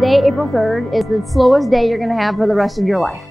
Today, April 3rd, is the slowest day you're going to have for the rest of your life.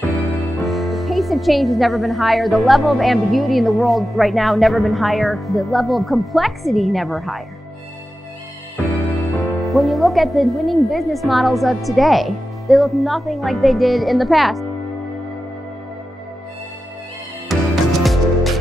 The pace of change has never been higher. The level of ambiguity in the world right now never been higher. The level of complexity never higher. When you look at the winning business models of today, they look nothing like they did in the past.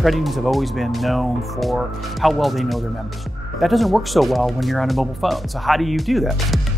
Credit unions have always been known for how well they know their members. That doesn't work so well when you're on a mobile phone. So how do you do that?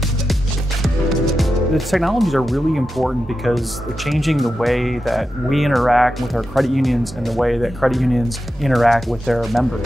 The technologies are really important because they're changing the way that we interact with our credit unions and the way that credit unions interact with their members.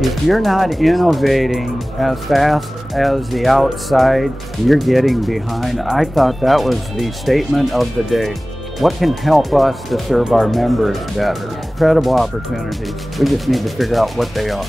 If you're not innovating as fast as the outside, you're getting behind. I thought that was the statement of the day. What can help us to serve our members better? Incredible opportunities. We just need to figure out what they are.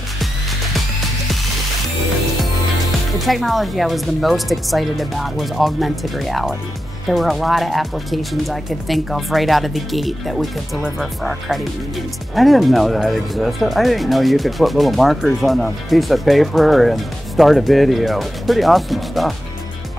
The technology I was the most excited about was augmented reality. There were a lot of applications I could think of right out of the gate that we could deliver for our credit unions. I didn't know that existed. I didn't know you could put little markers on a piece of paper and start a video. Pretty awesome stuff.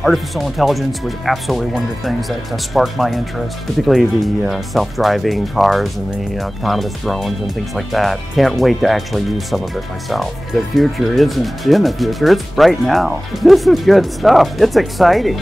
Artificial intelligence was absolutely one of the things that uh, sparked my interest. Particularly the uh, self-driving cars and the uh, autonomous drones and things like that. Can't wait to actually use some of it myself. The future isn't in the future, it's right now. This is good stuff. It's exciting.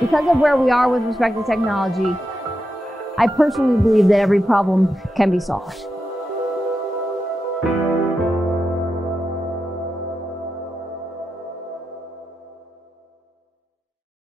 Because of where we are with respect to technology, I personally believe that every problem can be solved.